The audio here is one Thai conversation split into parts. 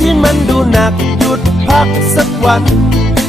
ที่มันดูหนักหยุดพักสักวัน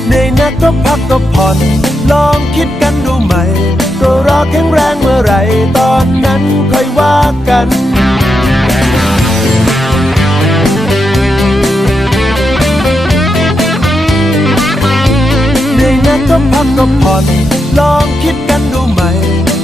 เหนื่อยนักก็พักก็ผ่อน ลองคิดกันดูใหม่ ก็รอแข็งแรงเมื่อไหรตอนนั้นค่อยว่ากันเหนื่อยนักก็พักก็ผ่อน ลองคิดกันดูใหม่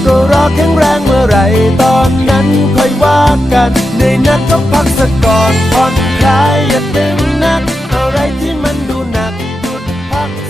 ก็รอแข็งแรงเมื่อไรตอนนั้นค่อยว่ากันเหนื่อยหนักก็พักสักก่อนพ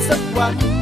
sub one.